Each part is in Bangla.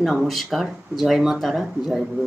নমস্কার, জয় মা তারা, জয় গুরু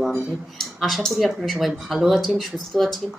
আশা করি আপনারা সবাই ভালো আছেন, সুস্থ আছেন।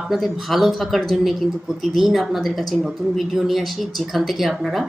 আপনাদের ভালো থাকার জন্য কিন্তু প্রতিদিন আপনাদের কাছে নতুন ভিডিও নিয়ে আসি, যেখান থেকে আপনারা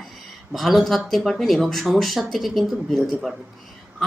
ভালো থাকতে পারবেন এবং সমস্যার থেকে কিন্তু বেরোতে পারবেন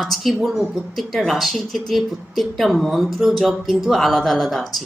আজকে বলব, প্রত্যেকটা রাশির ক্ষেত্রে প্রত্যেকটা মন্ত্র জপ কিন্তু আলাদা আলাদা আছে।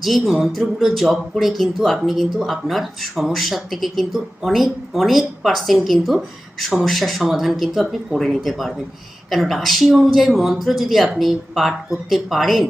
যেই মন্ত্রগুলো জপ করে কিন্তু আপনি কিন্তু আপনার সমস্যার থেকে কিন্তু অনেক অনেক পার্সেন্ট কিন্তু সমস্যার সমাধান কিন্তু আপনি করে নিতে পারবেন। কেন রাশি অনুযায়ী মন্ত্র যদি আপনি পাঠ করতে পারেন,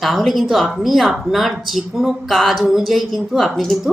তাহলে কিন্তু আপনি আপনার যে কোনো কাজ অনুযায়ী কিন্তু আপনি কিন্তু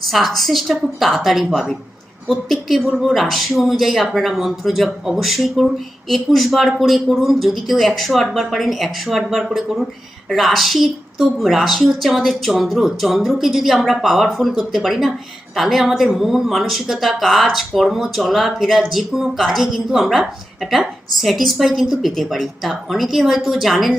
সাকসেসটা খুব তাড়াতাড়ি পাবেন। প্রত্যেককে বলব, রাশি অনুযায়ী আপনারা মন্ত্র জপ অবশ্যই করুন। একুশ বার করে করুন, যদি কেউ একশো আটবার পারেন, একশো আটবার করে করুন। রাশি তো রাশি হচ্ছে আমাদের চন্দ্র। চন্দ্রকে যদি আমরা পাওয়ারফুল করতে পারি না, তাহলে আমাদের মন, মানসিকতা, কাজ, কর্ম চলাফেরা যে কোনো কাজে কিন্তু আমরা একটা স্যাটিসফাই কিন্তু পেতে পারি। তা অনেকে হয়তো জানেন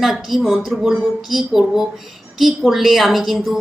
না কি মন্ত্র বলব, কি করব, কি করলে আমি কিন্তু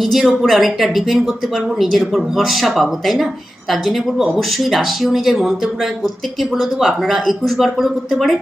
নিজের ওপরে অনেকটা ডিপেন্ড করতে পারব, নিজের ওপর ভরসা পাবো, তাই না? তার জন্য বলব অবশ্যই রাশি অনুযায়ী মন্ত্রগুলো আমি প্রত্যেককে বলে দেবো। আপনারা একুশ বার করেও করতে পারেন।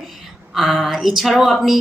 এছাড়াও আপনি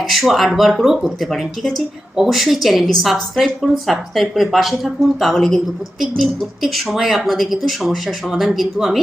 একশো আটবার করেও করতে পারেন, ঠিক আছে? অবশ্যই চ্যানেলটি সাবস্ক্রাইব করুন, সাবস্ক্রাইব করে পাশে থাকুন, তাহলে কিন্তু প্রত্যেক দিন প্রত্যেক সময় আপনাদের কিন্তু সমস্যার সমাধান কিন্তু আমি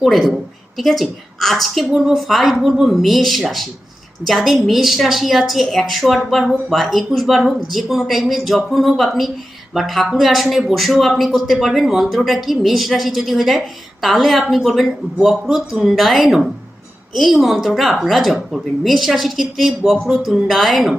করে দেবো, ঠিক আছে? আজকে বলব ফার্স্ট বলব মেষ রাশি। যাদের মেষ রাশি আছে, একশো আটবার হোক বা একুশ বার হোক, যে কোনো টাইমে যখন হোক আপনি বা ঠাকুরের আসনে বসেও আপনি করতে পারবেন। মন্ত্রটা কি? মেষ রাশি যদি হয়ে যায়, তাহলে আপনি করবেন বক্রতুণ্ডায় নম। এই মন্ত্রটা আপনারা জপ করবেন। মেষ রাশির ক্ষেত্রে বক্রতুণ্ডায় নম।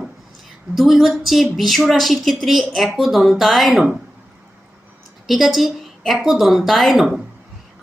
দুই হচ্ছে বিষ রাশির ক্ষেত্রে একদন্তায় নম। ঠিক আছে? একদন্তায় নম।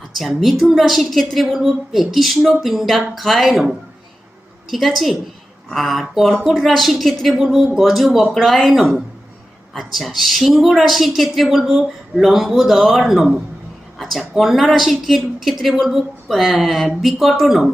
আচ্ছা মিথুন রাশির ক্ষেত্রে বলব কৃষ্ণ পিণ্ডাক্ষায় নম। ঠিক আছে? আর কর্কট রাশির ক্ষেত্রে বলব গজ বক্রায় নম। আচ্ছা সিংহ রাশির ক্ষেত্রে বলব, লম্বোদর নম। আচ্ছা কন্যা রাশির ক্ষেত্রে বলব বিকট নম।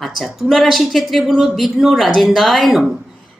আচ্ছা তুলা রাশির ক্ষেত্রে বলব বিঘ্ন রাজেন্দায় নম।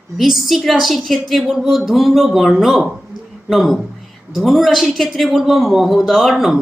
বৃশ্চিক রাশির ক্ষেত্রে বলব ধূম্র বর্ণ নম। ধনু রাশির ক্ষেত্রে বলব মহোদর নম।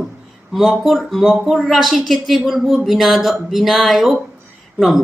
মকর মকর রাশির ক্ষেত্রে বলব বিনাদ, বিনায়ক নম।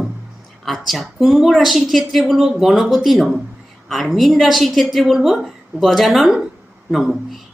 আচ্ছা কুম্ভ রাশির ক্ষেত্রে বলব গণপতি নম। আর মীন রাশির ক্ষেত্রে বলব গজানন নম।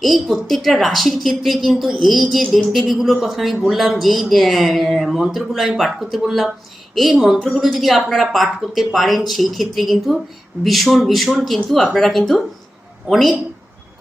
এই প্রত্যেকটা রাশির ক্ষেত্রে কিন্তু এই যে দেবদেবীগুলোর কথা আমি বললাম, যেই মন্ত্রগুলো আমি পাঠ করতে বললাম, এই মন্ত্রগুলো যদি আপনারা পাঠ করতে পারেন, সেই ক্ষেত্রে কিন্তু ভীষণ ভীষণ কিন্তু আপনারা কিন্তু অনেক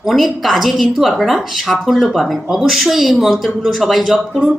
অনেক কাজে কিন্তু আপনারা সাফল্য পাবেন। অবশ্যই এই মন্ত্রগুলো সবাই জপ করুন,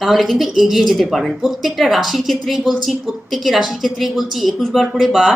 তাহলে কিন্তু এগিয়ে যেতে পারবেন। প্রত্যেকটা রাশির ক্ষেত্রেই বলছি, প্রত্যেকের রাশির ক্ষেত্রেই বলছি, একুশ বার করে বা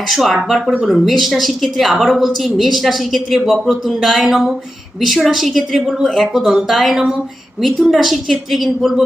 একশো আটবার করে বলুন, মেষ রাশির ক্ষেত্রে আবারও বলছি, মেষ রাশির ক্ষেত্রে বক্রতুণ্ডায় নম, বিশ্ব রাশির ক্ষেত্রে বলব একদন্তায় নম, মিথুন রাশির ক্ষেত্রে কিন্তু বলব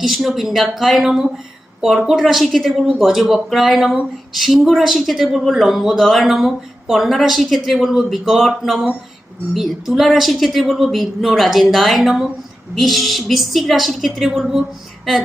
কৃষ্ণ পিণ্ডাক্ষায় নম, কর্কট রাশির ক্ষেত্রে বলব গজবক্রায় নম, সিংহ রাশির ক্ষেত্রে বলব লম্বদয় নম, কন্যা রাশির ক্ষেত্রে বলব বিকট নম তুলা রাশির ক্ষেত্রে বলব বিঘ্ন রাজেন্দায় নম বৃশ্চিক রাশির ক্ষেত্রে বলব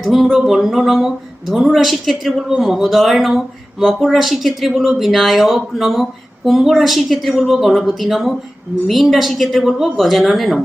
ধূম্র, বন্য নম, ধনু রাশির ক্ষেত্রে বলব, মহোদয় নম, মকর রাশির ক্ষেত্রে বলব, বিনায়ক নম, কুম্ভ রাশির ক্ষেত্রে বলব, গণপতি নম, মীন রাশির ক্ষেত্রে বলব, গজাননে নম।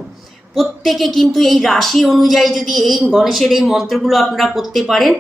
প্রত্যেকে কিন্তু এই রাশি অনুযায়ী যদি এই গণেশের এই মন্ত্রগুলো আপনারা করতে পারেন,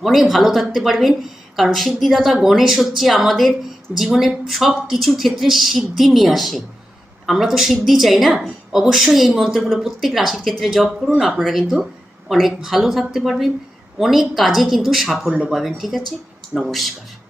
অনেক ভালো থাকতে পারবেন। কারণ সিদ্ধিদাতা গণেশ হচ্ছে আমাদের জীবনে সব কিছু ক্ষেত্রে সিদ্ধি নিয়ে আসে। আমরা তো সিদ্ধি চাই না। অবশ্যই এই মন্ত্রগুলো প্রত্যেক রাশির ক্ষেত্রে জপ করুন, আপনারা কিন্তু অনেক ভালো থাকতে পারবেন, অনেক কাজে কিন্তু সাফল্য পাবেন, ঠিক আছে? নমস্কার।